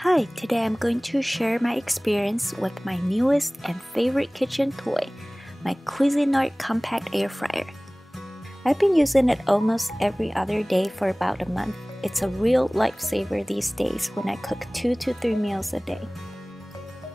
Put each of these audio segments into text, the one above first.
Hi, today I'm going to share my experience with my newest and favorite kitchen toy, my Cuisinart Compact Air Fryer. I've been using it almost every other day for about a month. It's a real lifesaver these days when I cook 2 to 3 meals a day.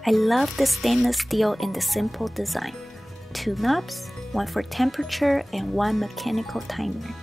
I love the stainless steel in the simple design. Two knobs, one for temperature and one mechanical timer.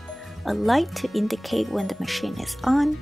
A light to indicate when the machine is on.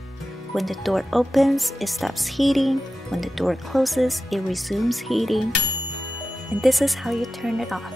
When the door opens, it stops heating. When the door closes, it resumes heating. And this is how you turn it off.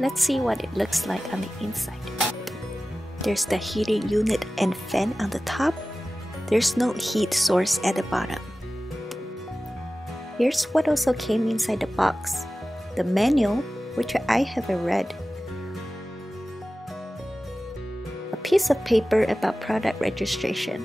Let's see what it looks like on the inside. There's the heating unit and fan on the top. There's no heat source at the bottom. Here's what also came inside the box. The manual, which I haven't read. Piece of paper about product registration.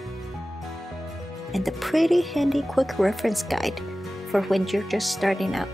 And a pretty handy quick reference guide for when you're just starting out.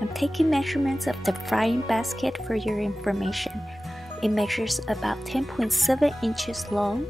I'm taking measurements of the frying basket for your information. It measures about 10.7 inches long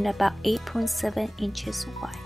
and about 8.7 inches wide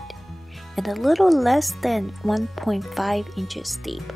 and a little less than 1.5 inches deep.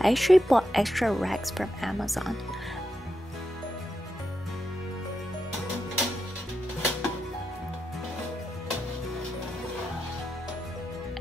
I actually bought extra racks from Amazon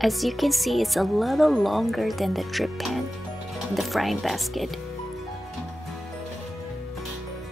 As you can see, it's a little longer than the drip pan in the frying basket,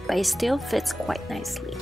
but it still fits quite nicely.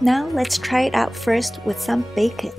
Now let's try it out first with some bacon.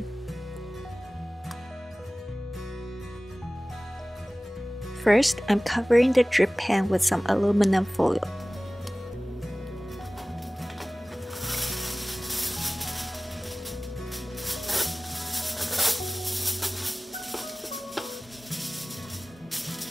First, I'm covering the drip pan with some aluminum foil.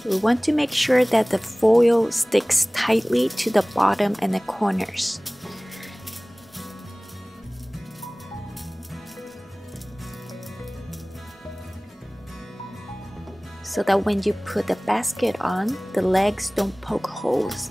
We want to make sure that the foil sticks tightly to the bottom and the corners. So that when you put the basket on, the legs don't poke holes.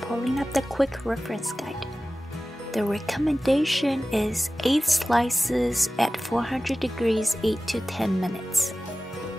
pulling up the quick reference guide. The recommendation is 8 slices at 400 degrees 8 to 10 minutes.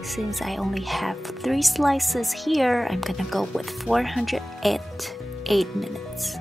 Since I only have 3 slices here, I'm gonna go with 400 at 8 minutes.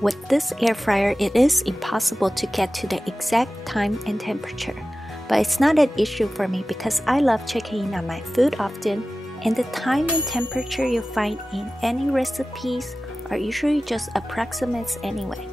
With this air fryer, it is impossible to get to the exact time and temperature. But it's not an issue for me because I love checking in on my food often and the time and temperature you find in any recipes are usually just approximates anyway.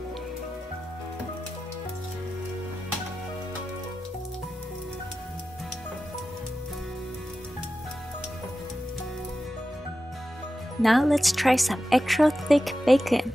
Now let's try some extra thick bacon.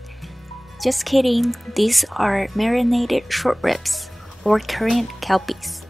Just kidding, these are marinated short ribs or Korean kalbis.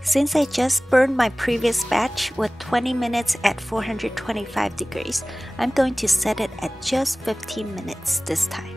Since I just burned my previous batch with 20 minutes at 425 degrees, I'm going to set it at just 15 minutes this time.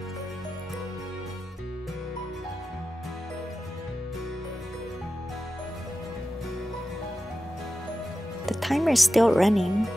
The timer is still running,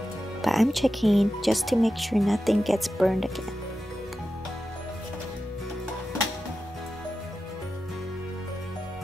I'm checking just to make sure nothing gets burned again.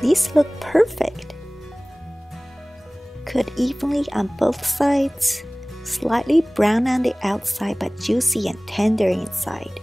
These look perfect cooked evenly on both sides, slightly brown on the outside but juicy and tender inside.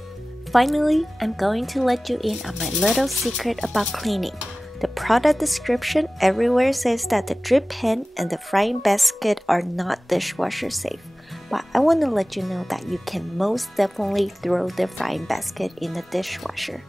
Finally, I'm going to let you in on my little secret about cleaning. The product description everywhere says that the drip pan and the frying basket are not dishwasher safe. But I want to let you know that you can most definitely throw the frying basket in the dishwasher.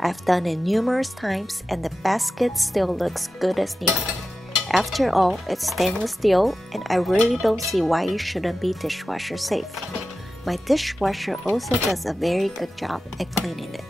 I've done it numerous times and the basket still looks good as new. After all, it's stainless steel and I really don't see why it shouldn't be dishwasher safe. My dishwasher also does a very good job at cleaning it.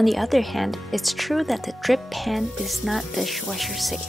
On the other hand, it's true that the drip pan is not dishwasher safe.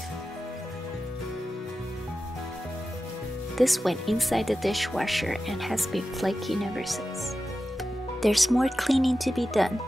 This went inside the dishwasher and has been flaking ever since. There's more cleaning to be done.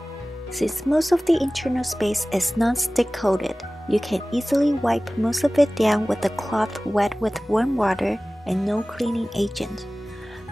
Since most of the internal space is non-stick coated, you can easily wipe most of it down with a cloth wet with warm water and no cleaning agent.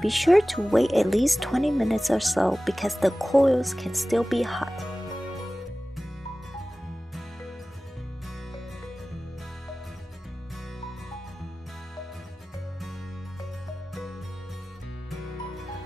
Be sure to wait at least 20 minutes or so because the coils can still be hot.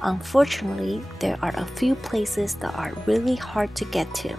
Unfortunately, there are a few places that are really hard to get to,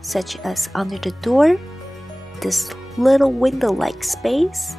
such as under the door, this little window-like space,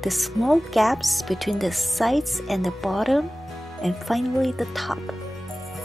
the small gaps between the sides and the bottom, and finally the top.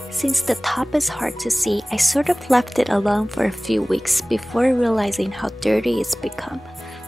Since the top is hard to see, I sort of left it alone for a few weeks before realizing how dirty it's become.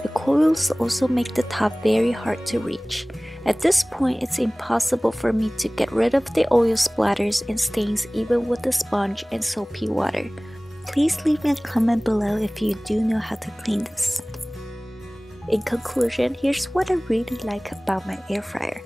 The coils also make the top very hard to reach. At this point, it's impossible for me to get rid of the oil splatters and stains even with the sponge and soapy water. Please leave me a comment below if you do know how to clean this. In conclusion, here's what I really like about my air fryer.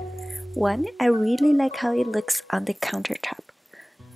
1. I really like how it looks on the countertop.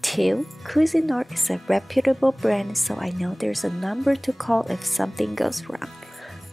2. Cuisinart is a reputable brand so I know there's a number to call if something goes wrong.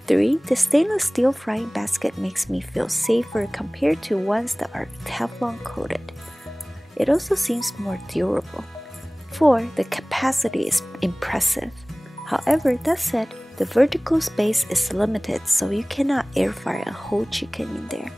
3. The stainless steel frying basket makes me feel safer compared to ones that are Teflon coated. It also seems more durable. 4. The capacity is impressive. However, that said, the vertical space is limited so you cannot air fry a whole chicken in there.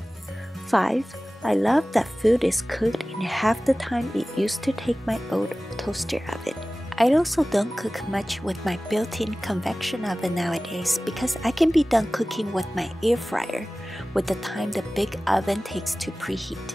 5. I love that food is cooked in half the time it used to take my old toaster oven. I also don't cook much with my built-in convection oven nowadays because I can be done cooking with my air fryer with the time the big oven takes to preheat.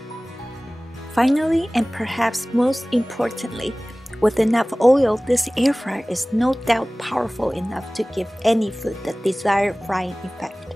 Finally, and perhaps most importantly, with enough oil, this air fryer is no doubt powerful enough to give any food the desired frying effect.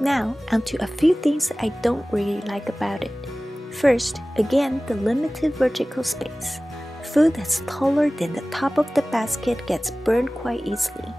Now, onto a few things I don't really like about it. First, again, the limited vertical space. Food that's taller than the top of the basket gets burned quite easily.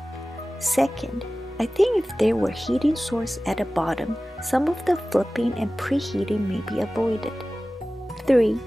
Second, I think if there were heating source at the bottom, some of the flipping and preheating may be avoided. 3.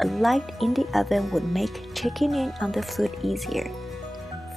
A light in the oven would make checking in on the food easier.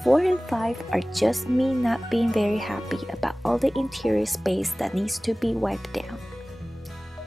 4 and 5 are just me not being very happy about all the interior space that needs to be wiped down.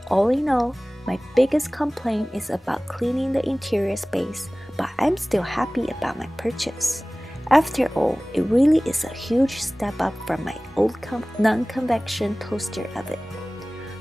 All in all, my biggest complaint is about cleaning the interior space, but I'm still happy about my purchase. After all, it really is a huge step up from my old non-convection toaster oven.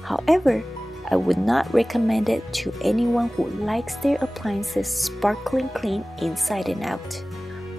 However, I would not recommend it to anyone who likes their appliances sparkling clean inside and out,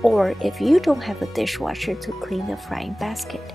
or if you don't have a dishwasher to clean the frying basket.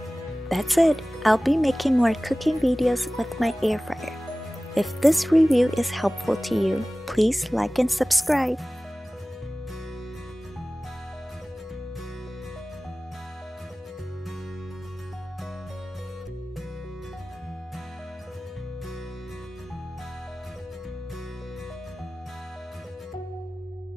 That's it, I'll be making more cooking videos with my air fryer. If this review is helpful to you, please like and subscribe.